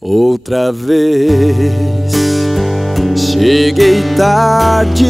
outra vez. Cheguei tarde,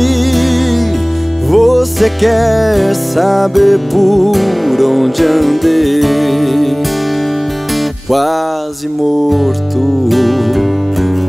você quer saber por onde andei? Quase morto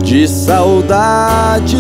de saudades,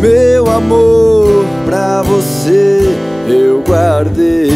meu amor, pra você eu guardei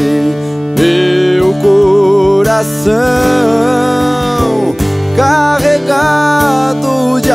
meu coração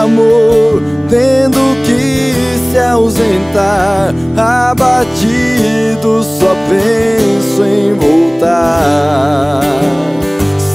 amor, tendo que se ausentar, abatido, só penso em voltar.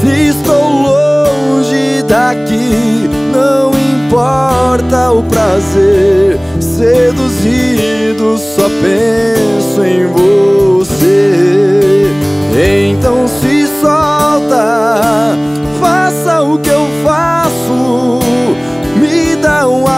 Se estou longe daqui, não importa o prazer, seduzido, só penso em você.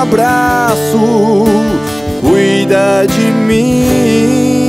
Abraço, cuida de mim,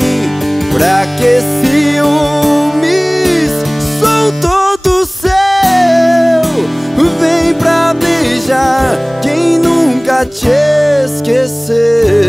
pra que ciúmes, sou todo seu, vem pra beijar quem nunca te esqueceu.